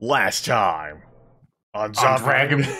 Last time on, On Zombie- Dragon, Army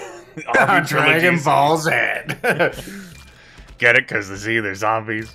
on Dragon Trilogy. Ball Z. Get it? Because the Z, they're zombies.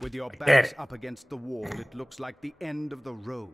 With your get backs up against the wall, it looks like the end of the road.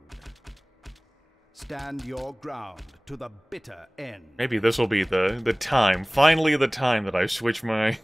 Stand your ground to the bitter end. Maybe this will be the the time. Finally, the time that I switch my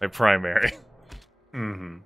my primary. Hmm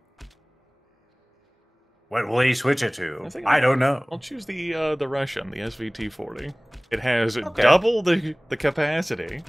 What will he switch it to? I I don't know. I'll choose the uh, the Russian, the SVT40. It has Okay. double the the capacity.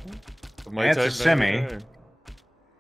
of my And it's a semi. 99.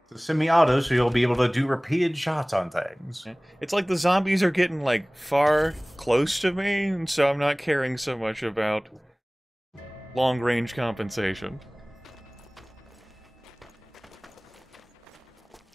It's a semi-auto, so you'll be able to do repeated shots on things. It's like the zombies are getting like far close to me, and so I'm not caring so much about long range compensation.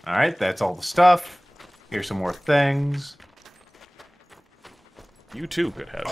All right, that's all the stuff. Here's some more things. You too could have.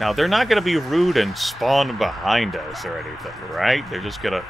Now they're not gonna be rude and spawn behind us or anything, right? They're just gonna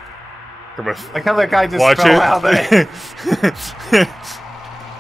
from a Like how that guy just watch fell it. out there.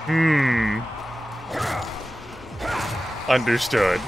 hmm. Understood.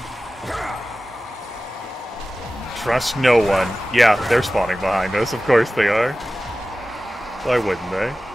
Trust no one. Yeah, they're spawning behind us. Of course they are. Why wouldn't they?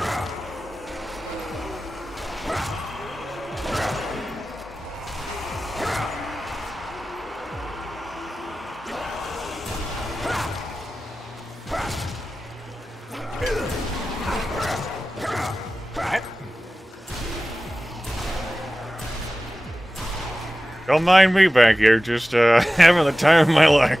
Don't mind me back here, just uh, having the time of my life.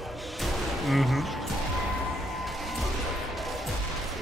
Mm-hmm.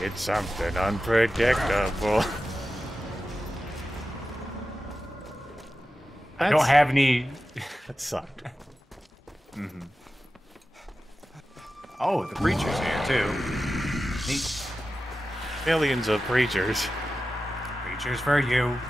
It's something unpredictable. I don't have any. That sucked. Mm -hmm. Oh, the preacher's here too. Neat. Millions of preachers. Preachers for you.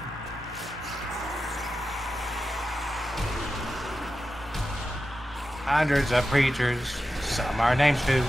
Hundreds of preachers. Some are names too.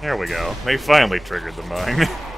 There we go. They finally triggered the mine.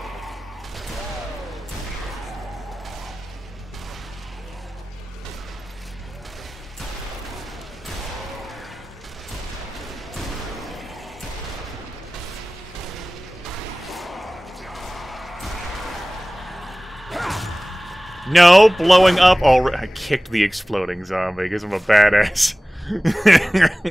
No, blowing up already. I kicked the exploding zombie because I'm a badass.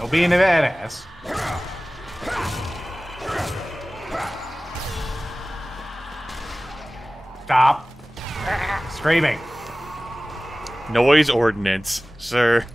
No being a badass. Stop. Screaming. Noise ordinance, sir.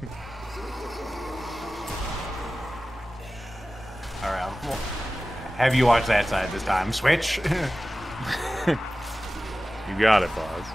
Alright. well, Have you watched that side this time? Switch. You got it, boss.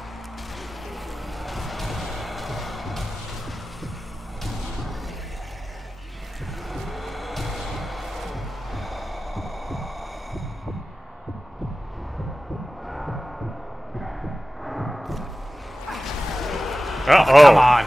Uh oh. Come on.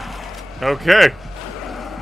Okay.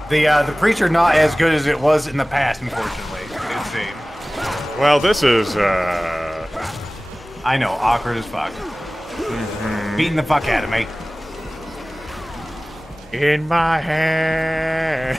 The uh, the preacher not as good as it was in the past, unfortunately. It seems. Well, this is uh I know, awkward as fuck. Beating the fuck out of me. in my hand.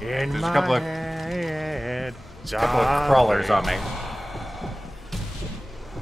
In There's a my couple of- hand. couple of crawlers on me.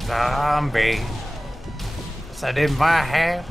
Zombie. Said in my hand.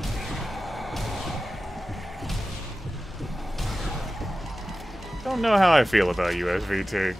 Don't know how I feel about USVT.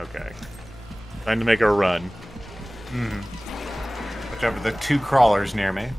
Okay. Time to make a run. Mm-hmm. Over the two crawlers near me.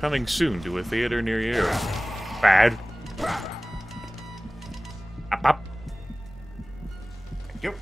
Coming soon to a theater near you. Bad. Up, up. Thank you.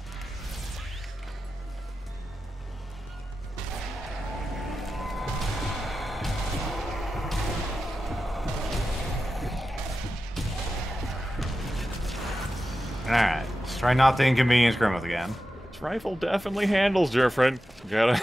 Alright, let's try not to inconvenience Grimith again. This rifle definitely handles different. Gotta...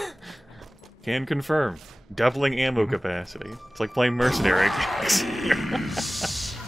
Can confirm. Doubling ammo capacity. It's like playing mercenary games.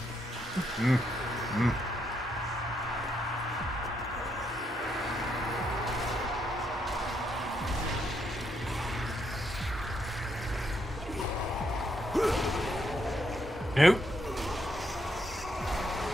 Nope.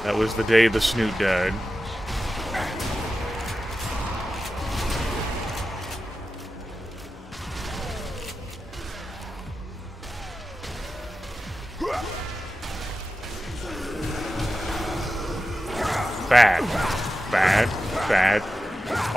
that was the day the snoot died.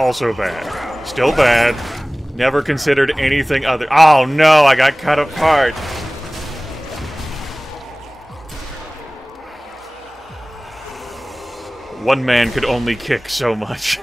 Also bad. Still bad. Never considered anything other- Oh no, I got cut apart. One man could only kick so much.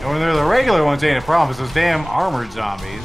And when they're the regular ones, ain't a problem. It's those damn armored zombies.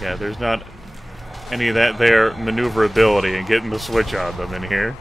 Yeah, there's not any of that there maneuverability and getting the switch on them in here.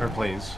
Or please.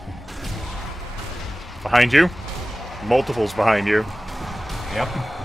Behind you. Multiples behind you. Yep.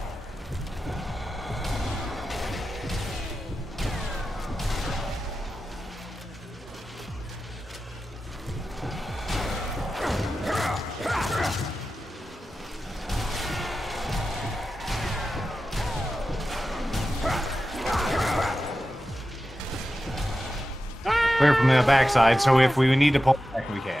From the backside, so if we need to pull back, we can.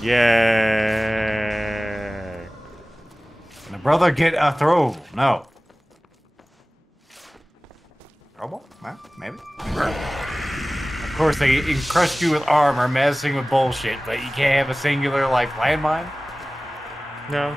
Yay. Can a brother get a throw? No. Throwable? Well, maybe. Of course, they encrust you with armor, messing with bullshit, but you can't have a singular, like, landmine? No.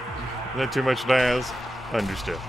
Is that too much ask? Understood.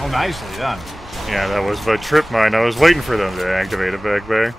Oh, nicely done. Yeah, that was the trip mine. I was waiting for them to activate it back there.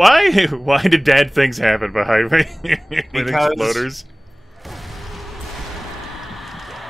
Why? Why did bad things happen behind me with Because- exploders?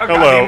Oh, Hello.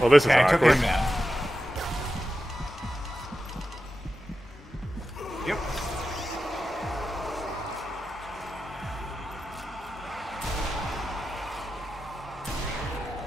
Well, this is Okay, I took awkward. him down. Yep.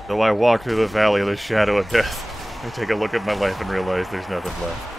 Though I walk through the valley of the shadow of death, I take a look at my life and realize there's nothing left.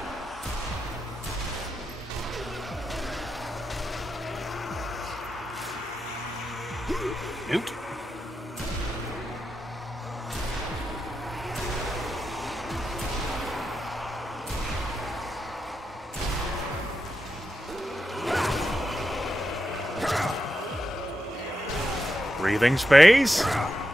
Breathing space?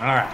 All right.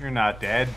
You're not dead.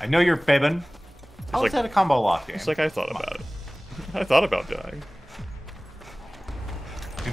I know you're fibbing. How like- is that a combo lock game? It's like I thought about it. I thought about dying.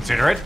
Consider it.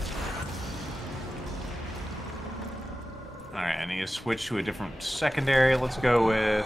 Alright, I need to switch to a different secondary. Let's go with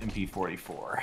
MP44.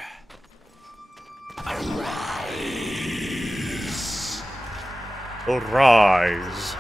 Arise.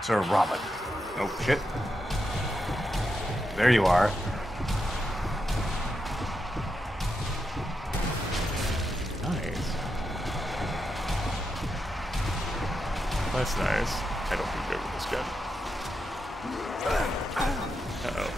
Sir Robin. Oh, shit. There you are. That's nice. I don't think good with this gun. Uh-oh.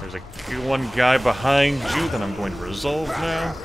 There's a one guy behind you that I'm going to resolve now.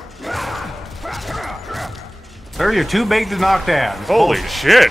Sir, you're too big to knock down. Holy shit!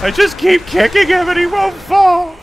I just keep kicking him and he won't fall!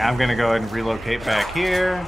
I'm gonna go ahead and relocate back here.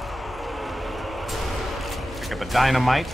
Pick up a dynamite.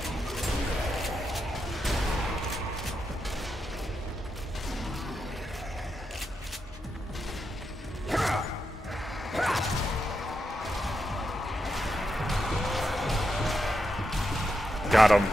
Got him.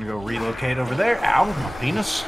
Gonna go relocate over there. Ow, my penis.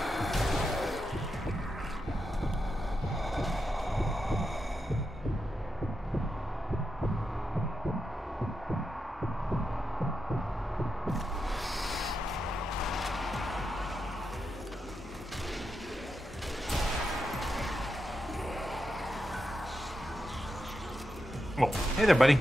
Oh, hey there, buddy.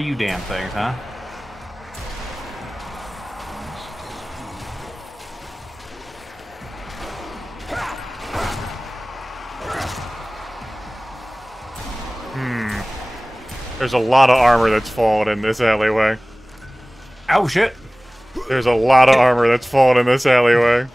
You damn things, huh? Hmm. There's a lot of armor that's fallen in this alleyway. Oh shit! There's a lot of armor that's fallen in this alleyway.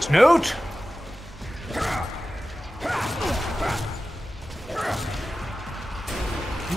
Snoot!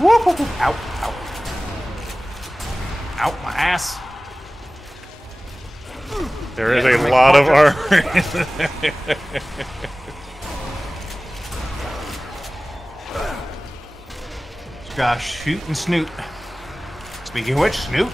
Whoop, whoop, whoop. Ow, ow. Ow, my ass. There is a lot of armor. Gosh, shoot and snoot. Speaking of which, snoot.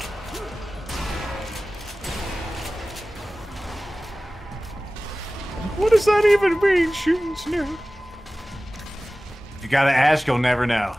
what does that even mean, shooting snoot? If you gotta ask, you'll never know.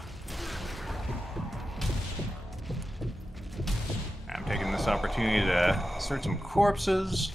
This opportunity to search some corpses.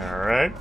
Alright.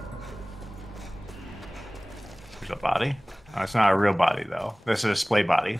There's a body. Oh, it's not a real body, though. This is a display body.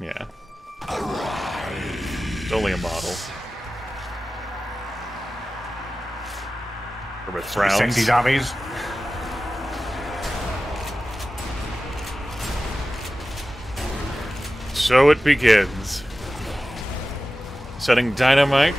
Yeah. It's only a model. With frowns. Sexy zombies. So it begins. Setting dynamite.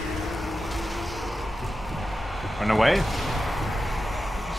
Run away.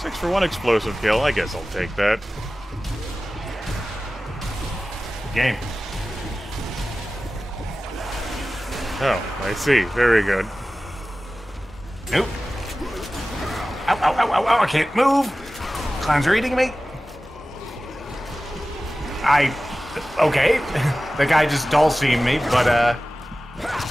Six for one explosive kill. I guess I'll take that. Game. Oh, I see. Very good. Nope. Ow, ow, ow, ow, ow, I can't move. Clowns are eating me. I. Okay. the guy just dull seemed me, but, uh.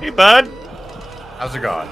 Hey, bud. How's it going?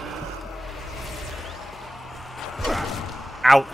Out.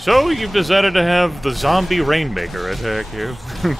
So you've decided to have the zombie rainmaker attack you.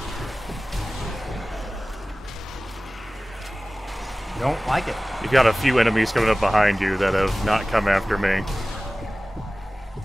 Don't like it. You've got a few enemies coming up behind you that have not come after me.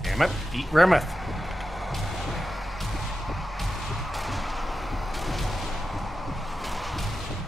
Damn it. Eat Remeth.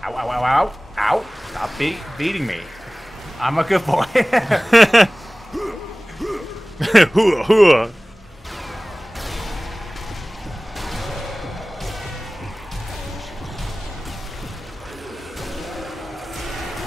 ow, ow, ow, ow. Ow. Stop be beating me. I'm a good boy. hooah, hooah.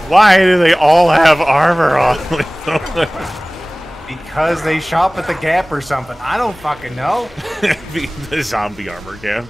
Why do they all have armor on? because they shop at the Gap or something. I don't fucking know. the zombie armor gap.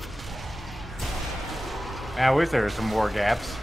I wish there were some more gaps.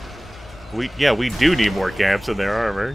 We yeah, we do need more gaps in their armor.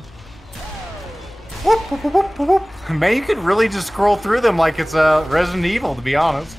Whoop, whoop, whoop, whoop, whoop. Man, you could really just scroll through them like it's uh, Resident Evil, to be honest.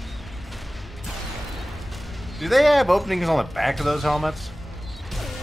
Do they have openings on the back of those helmets?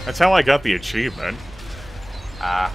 That's how I got the achievement. Ah.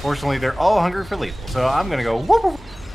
Fortunately, they're all hungry for lethal, so I'm gonna go whoop,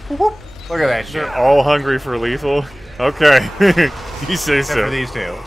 whoop. Look at that shit. They're all hungry for lethal. Okay, you say Except for so. these two.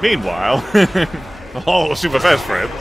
Meanwhile, all super fast friends.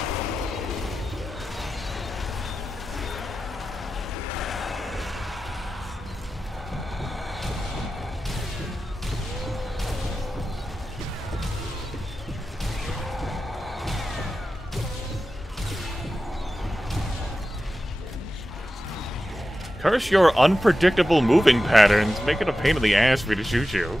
Curse your unpredictable moving patterns, make it a pain in the ass for me to shoot you.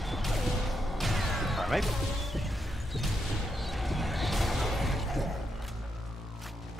Alright.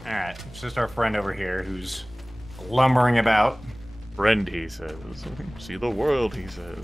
Alright, it's just our friend over here who's lumbering about. Friend, he says. See the world, he says.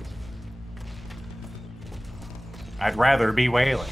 I'd rather be wailing.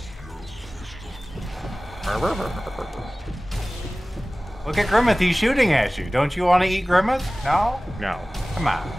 Look at Grimith, he's shooting at you. Don't you want to eat Grimith? No? No. Come on.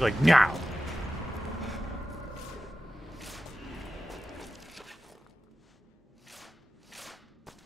Like, now.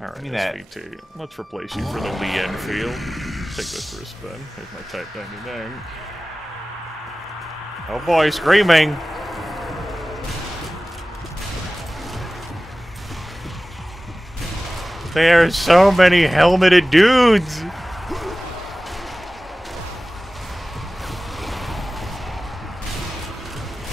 Alright, me that. SVT. Let's replace you for the Lee Enfield. Take this for a spin. Here's my Type 99. Oh boy, screaming! There are so many helmeted dudes!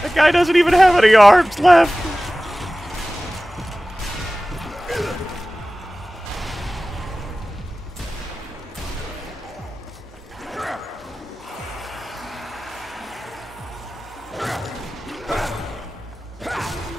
That guy doesn't even have any arms left!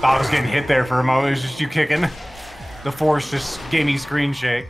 I was getting hit there for a moment. It was just you kicking. The force just gave me screen shake.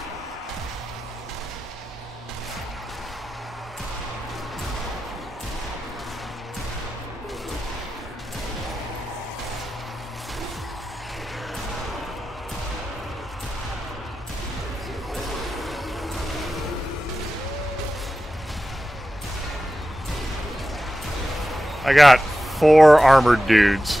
I got four armored dudes.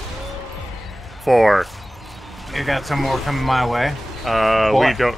Four. You got some more coming my way. Uh, we What? don't.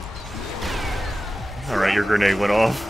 Alright, your grenade went off.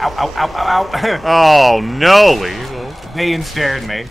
Ow, ow, ow, ow, ow. Oh, no, Lethal. they stared me.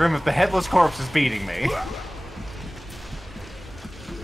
Grim, if the headless corpse is beating me.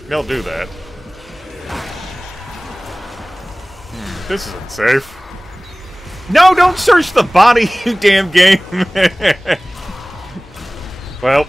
They'll do that. Hmm, this isn't safe. No, don't search the body, you damn game! well.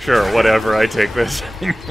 Sure, whatever, I take this. Alright,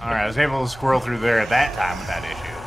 I was able to squirrel through there at that time without issue.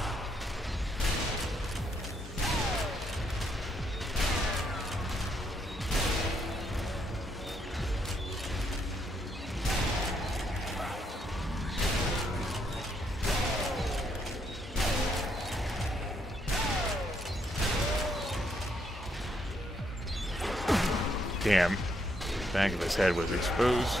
back of his head was exposed.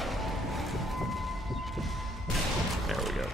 There we go.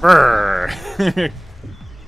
Brr!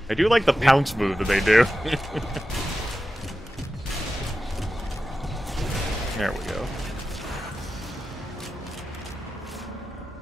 I do like the pounce move that they do. there we go.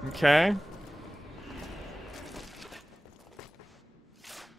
Okay.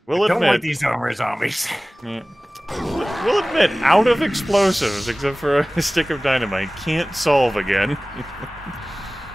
We'll Don't admit, like these armor zombies. yeah. We'll we'll admit, out of explosives, except for a stick of dynamite, can't solve again.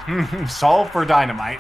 Solve for dynamite.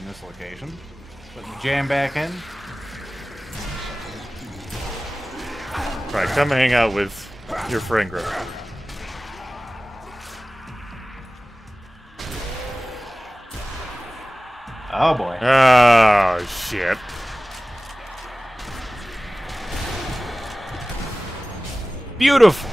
Leaving this location. Putting the jam back in. Right, come hang out with your friend group. Oh boy. Oh, shit. Beautiful!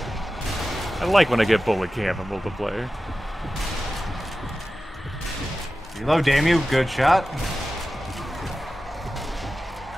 I like when I get bullet camp in multiplayer. Reload, damn you. Good shot.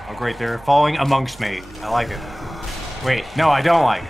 Oh, great. They're falling amongst me. I like it. Wait, no, I don't like it.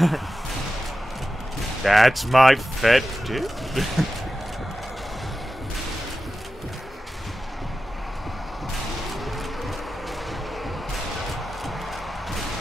That's my pet dude.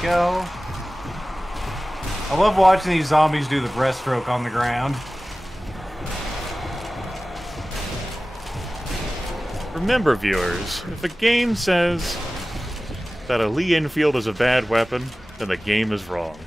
Go. I love watching these zombies do the breaststroke on the ground. Remember, viewers, if a game says that a Lee Enfield is a bad weapon, then the game is wrong.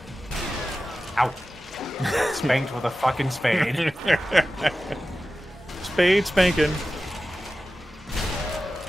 Ow. Spanked with a fucking spade. Spade spanking.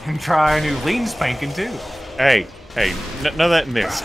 and try a new lean spanking too. Hey, hey, none of that missed.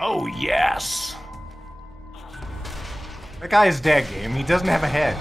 Oh yes. That guy is dead game. He doesn't have a head.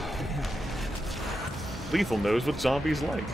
Lethal knows what zombies like.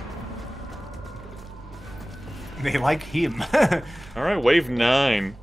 They like him. Alright, wave 9.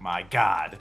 My god.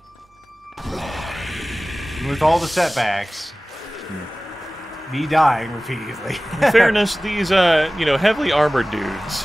With all the setbacks, me dying repeatedly. In fairness, these, uh, you know, heavily armored dudes.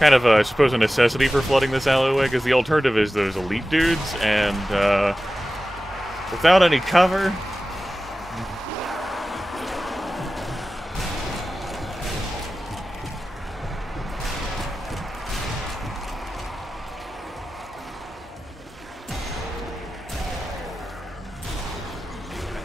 Kind of, uh, I suppose, a necessity for flooding this alleyway, because the alternative is those elite dudes, and, uh, without any cover,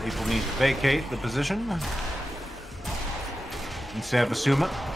People need to vacate the position. Instead of assume it.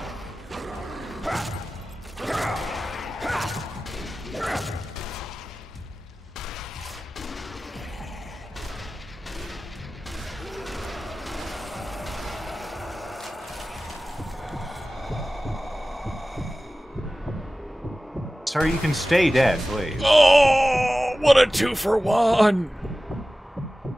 You can stay dead, please. Oh, what a two for one!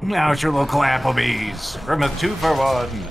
Now it's your local Applebee's. From a two for one.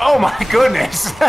Oh my goodness!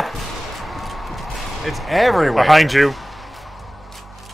it's everywhere. Behind you.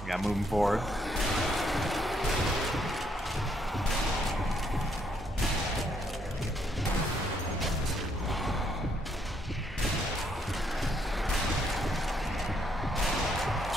Yeah, moving forward.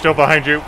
Still behind you.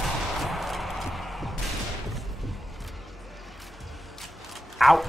Out.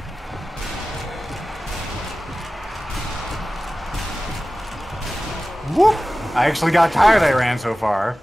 Whoop! I actually got tired I ran so far.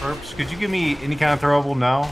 Perps, could you give me any kind of throwable? No.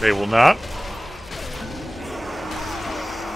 They will not.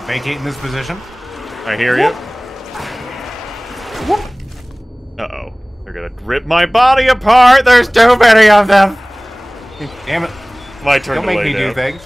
Vacating this position. I hear you. Uh-oh. They're gonna rip my body apart! There's too many of them! Damn it. My turn Don't to make me do things.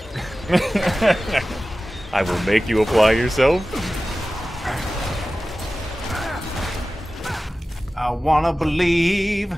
I will make you apply yourself. I wanna believe.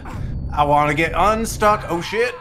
I wanna get unstuck. Oh shit.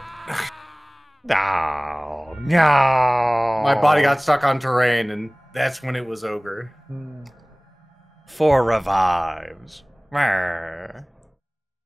No, no. My body got stuck on terrain, and that's when it was over. Hmm. four revives.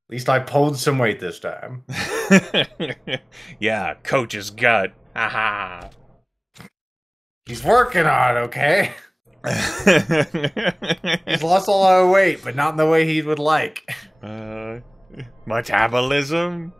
At least I pulled some weight this time. yeah, coach's gut. Haha. He's working on it, okay? He's lost a lot of weight, but not in the way he would like. uh, metabolism.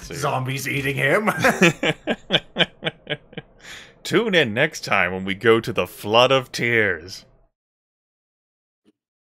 Zombies eating him. Tune in next time when we go to the Flood of Tears.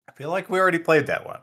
I feel like we already played that one.